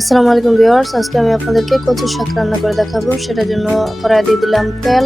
আসসালামু আলাইকুম ভিউয়ার্স, আজকে আমি আপনাদেরকে কচু শাক রান্না করে দেখাবো। সেটার জন্য কড়াই দিয়ে দিলাম তেল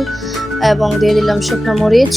এবং দিয়ে দিলাম শুকনো মরিচ,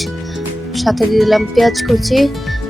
সাথে দিয়ে দিলাম পেঁয়াজ কুচি।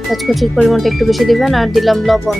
পেঁয়াজ কুচির পরিমাণটা একটু বেশি দিবেন আর দিলাম লবণ।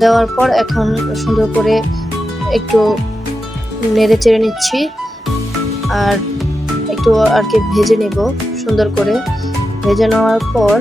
দেওয়ার পর এখন সুন্দর করে একটু নেড়ে চেড়ে নিচ্ছি আর একটু আর কি ভেজে নেব সুন্দর করে। ভেজে নেওয়ার পর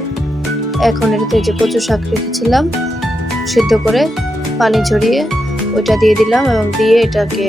এখন এটাতে যে কচু শাক রেখেছিলাম, সিদ্ধ করে পানি ঝরিয়ে ওইটা দিয়ে দিলাম এবং দিয়ে এটাকে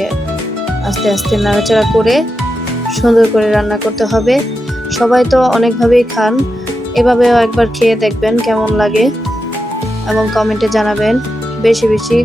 আস্তে আস্তে নাড়াচাড়া করে সুন্দর করে রান্না করতে হবে। সবাই তো অনেকভাবেই খান। এভাবেও একবার খেয়ে দেখবেন কেমন লাগে এবং কমেন্টে জানাবেন। বেশি বেশি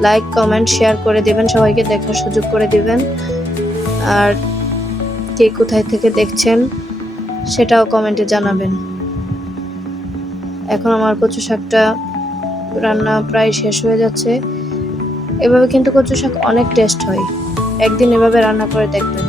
লাইক, কমেন্ট, শেয়ার করে দেবেন, সবাইকে দেখার সুযোগ করে দেবেন। আর কে কোথায় থেকে দেখছেন সেটাও কমেন্টে জানাবেন। এখন আমার কচু শাকটা রান্না প্রায় শেষ হয়ে যাচ্ছে। এভাবে কিন্তু কচু শাক অনেক টেস্ট হয়। একদিন এভাবে রান্না করে দেখবেন।